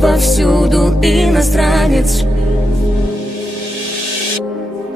повсюду иностранец.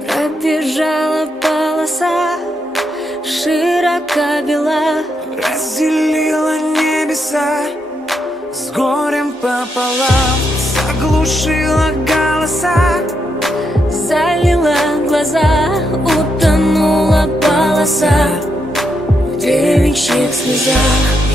Пробежала полоса Широко бела Разделила небеса С горем пополам. Заглушила голоса Залила глаза Утонула полоса. В девичьих слезах.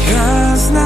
Я знаю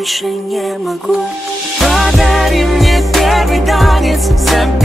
больше не могу. Подари мне первый танец Забери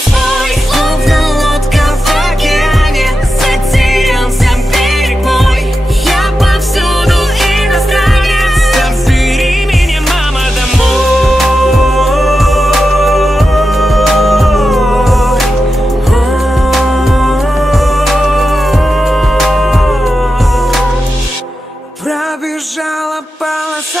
Пробежала полоса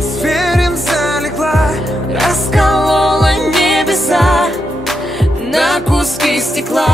Зверем залегла Расколола небеса на куски стекла.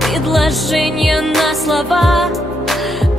Предложения на слова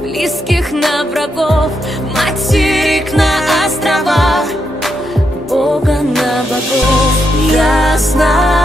Близких на врагов Материк на острова Бога на богов. Я знаю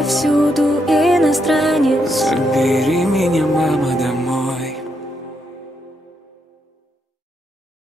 повсюду иностранец Забери меня, мама,